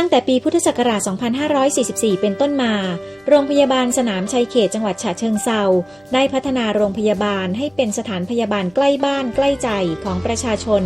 ั้งแต่ปีพุทธศักราช 2544 เป็นต้นมา โรงพยาบาลสนามชัยเขตจังหวัดฉะเชิงเซาได้พัฒนาโรงพยาบาลให้เป็นสถานพยาบาลใกล้บ้านใกล้ใจของประชาชน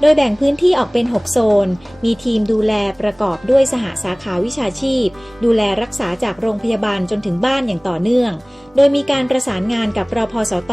โดยแบ่งพื้นที่ออกเป็น 6 โซน มีทีมดูแลประกอบด้วยสหสาขาวิชาชีพ ดูแลรักษาจากโรงพยาบาลจนถึงบ้านอย่างต่อเนื่อง โดยมีการประสานงานกับรอพสต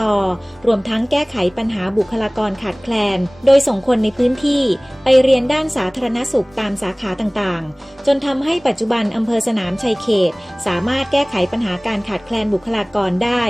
รวมทั้งแก้ไขปัญหาบุคลากรขาดแคลน โดยส่งคนในพื้นที่ ไปเรียนด้านสาธารณสุขตามสาขาต่างๆ จนทำให้ปัจจุบันอำเภอสนามชัยเขต สามารถแก้ไขปัญหาการขาดแคลนบุคลากรได้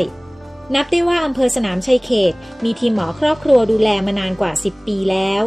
นับได้ว่าอำเภอสนามชัยเขต มีทีมหมอครอบครัวดูแลมานานกว่า 10 ปีแล้ว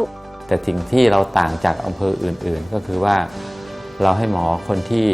แต่สิ่งที่เราต่างจากอำเภออื่น ๆ ก็คือว่าเราให้หมอคนที่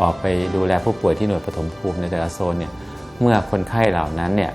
ออกไปดูแลผู้ป่วยที่หน่วยปฐมภูมิในแต่ละโซนเนี่ยเมื่อคนไข้เหล่านั้นเนี่ย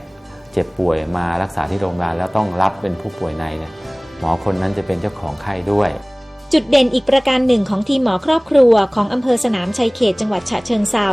เจ็บป่วยมารักษาที่โรงพยาบาลแล้วต้องรับเป็นผู้ป่วยในเนี่ยหมอคนนั้นจะเป็นเจ้าของไข้ด้วย จุดเด่นอีกประการหนึ่งของทีมหมอครอบครัวของอำเภอสนามชัยเขตจังหวัดฉะเชิงเซา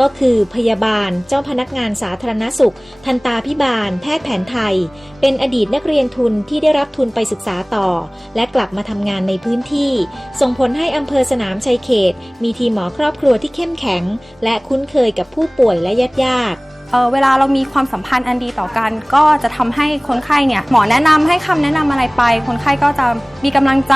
ก็คือพยาบาล เจ้าพนักงานสาธารณสุข ทันตาพิบาล แพทย์แผนไทย เป็นอดีตนักเรียนทุนที่ได้รับทุนไปศึกษาต่อ และกลับมาทำงานในพื้นที่ ส่งผลให้อำเภอสนามชัยเขต มีทีมหมอครอบครัวที่เข้มแข็ง และคุ้นเคยกับผู้ป่วยและญาติญาติ เเวลาเรามีความสัมพันธ์อันดีต่อกัน ก็จะทำให้คนไข้เนี่ยหมอแนะนำให้คำแนะนำอะไรไป คนไข้ก็จะมีกำลังใจ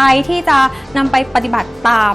ที่จะนำไปปฏิบัติตาม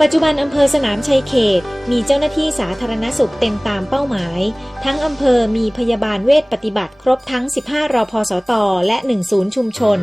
ปัจจุบันอำเภอสนามชัยเขต มีเจ้าหน้าที่สาธารณสุขเต็มตามเป้าหมาย ทั้งอำเภอมีพยาบาลเวชปฏิบัติครบทั้ง 15รอพสต และ1ศูนย์ชุมชน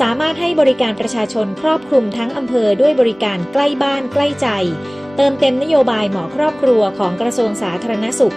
สามารถให้บริการประชาชนครอบคลุมทั้งอำเภอด้วยบริการใกล้บ้านใกล้ใจ เติมเต็มนโยบายหมอครอบครัวของกระทรวงสาธารณสุข